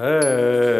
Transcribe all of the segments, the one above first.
哎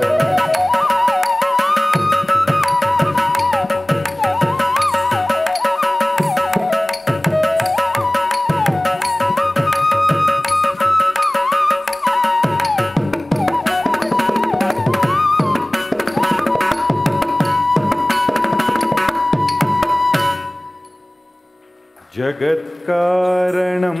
जगत्कारणं।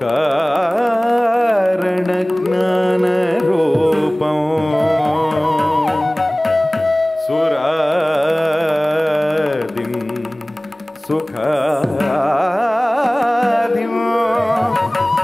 कारणज्ञानरूपम् सुरादिं सुखादिं।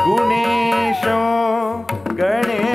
गुणेशो गणेशो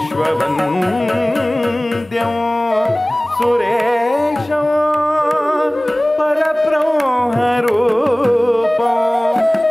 विश्ववन्द्यो सुरेशो परब्रह्मरूपो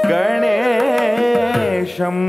गणेशं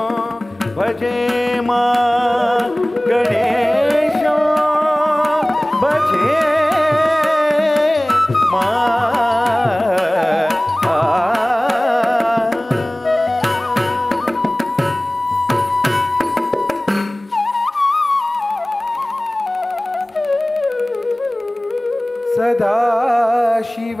सदाशिव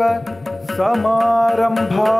समारम्भा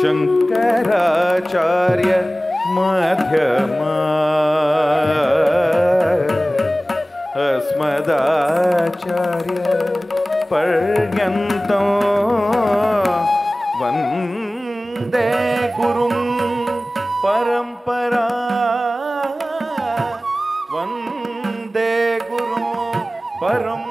शङ्कराचार्य मध्यमा अस्मदाचार्य पर्यन्तो। वंदे गुरुं परम्परा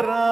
परम्परा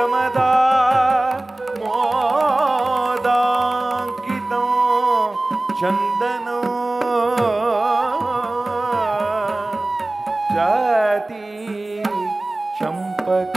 मृगमदा मोदाङ्कितं चन्दनो। जाति चम्पक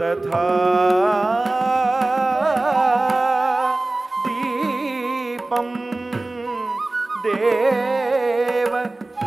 तथा दीपम देव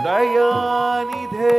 दयानिधे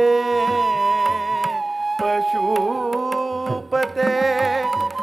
पशुपते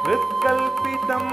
हृत्कल्पितं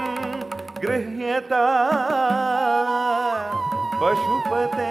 गृह्यता पशुपते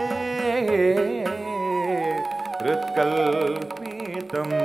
हृत्कल्पितम्